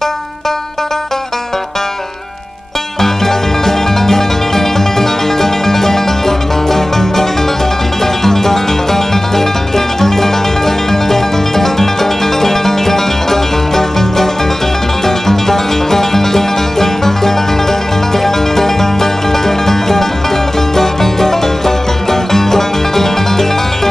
Música